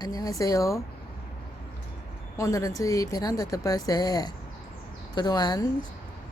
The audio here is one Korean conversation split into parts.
안녕하세요. 오늘은 저희 베란다 텃밭에 그동안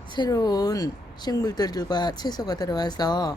새로운 식물들과 채소가 들어와서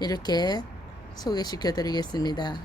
이렇게 소개시켜 드리겠습니다.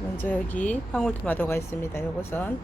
먼저 여기 방울토마토가 있습니다. 이것은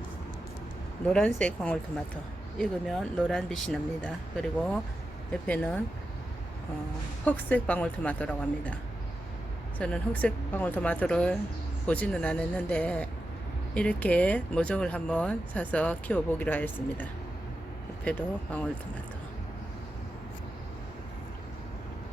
노란색 방울토마토. 익으면 노란빛이 납니다. 그리고 옆에는 어, 흑색 방울토마토라고 합니다. 저는 흑색 방울토마토를 보지는 않았는데 이렇게 모종을 한번 사서 키워보기로 하였습니다. 옆에도 방울토마토.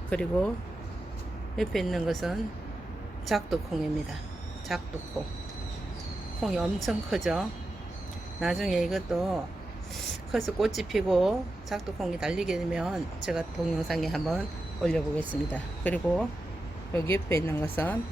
그리고 옆에 있는 것은 작두콩입니다. 작두콩. 콩이 엄청 크죠? 나중에 이것도 커서 꽃이 피고 작두콩이 달리게 되면 제가 동영상에 한번 올려보겠습니다. 그리고 여기 옆에 있는 것은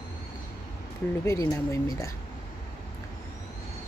블루베리 나무입니다.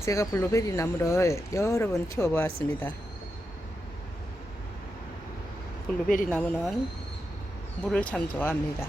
제가 블루베리 나무를 여러 번 키워보았습니다. 블루베리 나무는 물을 참 좋아합니다.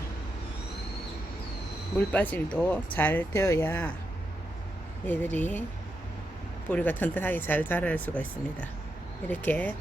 물 빠짐도 잘 되어야 얘들이 뿌리가 튼튼하게 잘 자랄 수가 있습니다. 이렇게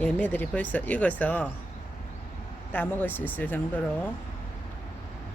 열매들이 벌써 익어서 따먹을 수 있을 정도로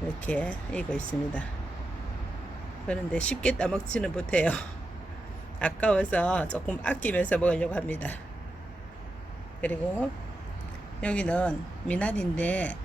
이렇게 익어 있습니다. 그런데 쉽게 따먹지는 못해요. 아까워서 조금 아끼면서 먹으려고 합니다. 그리고 여기는 미나리인데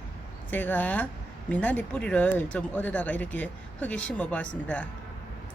제가 미나리 뿌리를 좀 얻어다가 이렇게 흙에 심어 봤습니다.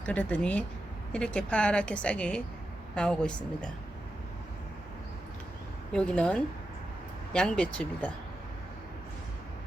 그랬더니 이렇게 파랗게 싹이 나오고 있습니다. 여기는 양배추입니다.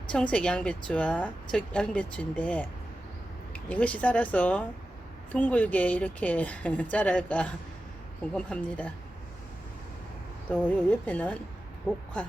청색 양배추와 저 양배추인데 이것이 자라서 둥글게 이렇게 자랄까 궁금합니다. 또 요 옆에는 목화.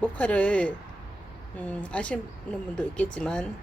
목화를 음, 아시는 분도 있겠지만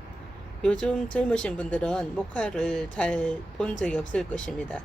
요즘 젊으신 분들은 목화를 잘 본 적이 없을 것입니다.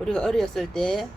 우리가 어렸을 때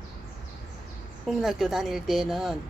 국민학교 다닐 때는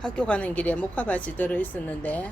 학교 가는 길에 목화밭이 들어 있었는데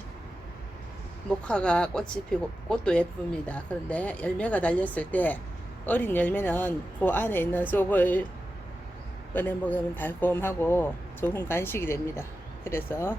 목화가 꽃이 피고 꽃도 예쁩니다. 그런데 열매가 달렸을 때 어린 열매는 그 안에 있는 속을 꺼내 먹으면 달콤하고 좋은 간식이 됩니다. 그래서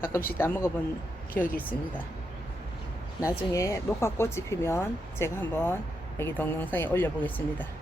가끔씩 따먹어본 기억이 있습니다. 나중에 목화꽃이 피면 제가 한번 여기 동영상에 올려보겠습니다.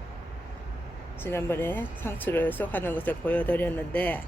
지난번에 상추를 쏙하는 것을 보여드렸는데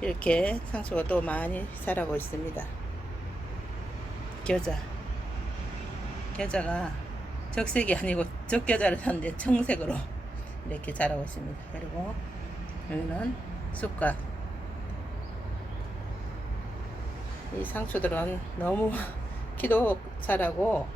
이렇게 상추가 또 많이 자라고 있습니다. 겨자 겨자가 적색이 아니고 적겨자를 샀는데 청색으로 이렇게 자라고 있습니다. 그리고 여기는 쑥갓 이 상추들은 너무 키도 자라고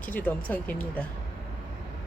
길이도 엄청 깁니다.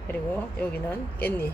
그리고 여기는 깻잎.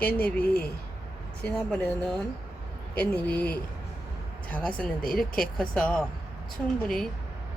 깻잎이 지난번에는 깻잎이 작았었는데 이렇게 커서 충분히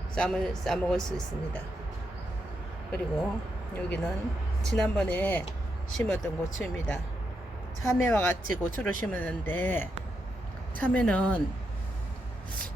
쌈을 싸 먹을 수 있습니다. 그리고 여기는 지난번에 심었던 고추입니다. 참외와 같이 고추를 심었는데 참외는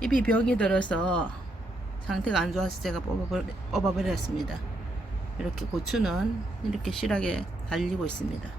잎이 병이 들어서 상태가 안 좋아서 제가 뽑아버렸습니다. 이렇게 고추는 이렇게 실하게 달리고 있습니다.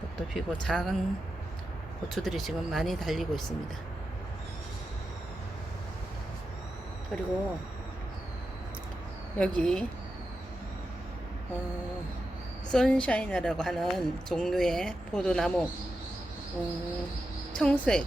꽃도 피고 작은 고추들이 지금 많이 달리고 있습니다. 그리고 여기 어, 선샤인이라고 하는 종류의 포도나무 음, 청색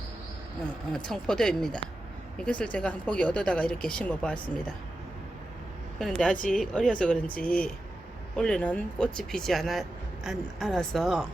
어, 어, 청포도입니다. 이것을 제가 한 포기 얻어다가 이렇게 심어 보았습니다. 그런데 아직 어려서 그런지 원래는 꽃이 피지 않아, 안, 않아서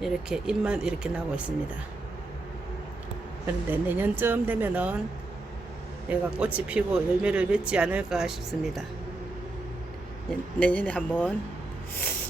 이렇게 잎만 이렇게 나고 있습니다. 그런데 내년쯤 되면은 얘가 꽃이 피고 열매를 맺지 않을까 싶습니다. 내- 내년에 한번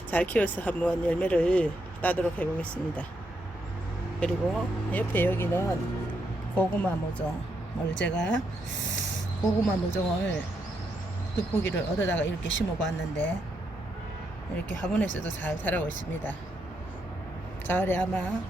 잘 키워서 한번 열매를 따도록 해보겠습니다. 그리고 옆에 여기는 고구마 모종을 제가 고구마 모종을 두 포기를 얻어다가 이렇게 심어 봤는데 이렇게 화분에서도 잘 자라고 있습니다. 가을에 아마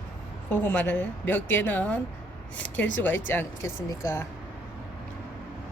고구마를 몇 개는 갤 수가 있지 않겠습니까?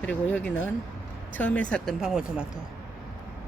그리고 여기는 처음에 샀던 방울토마토.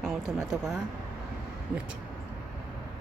방울토마토가 이렇게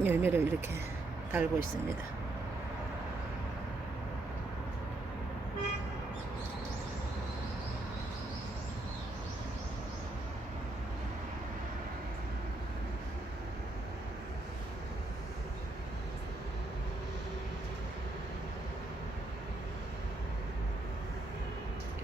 열매를 이렇게 달고 있습니다.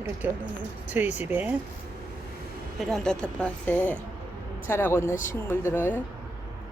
이렇게 오늘 저희 집에 베란다 텃밭에 자라고 있는 식물들을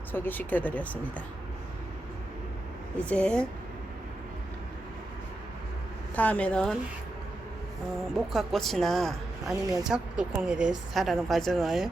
소개시켜 드렸습니다. 이제 다음에는 어, 목화꽃이나 아니면 작두콩에 대해서 자라는 과정을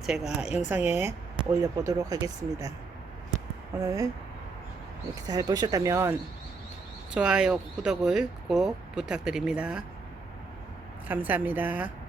제가 영상에 올려보도록 하겠습니다. 오늘 이렇게 잘 보셨다면 좋아요, 구독을 꼭 부탁드립니다. 감사합니다.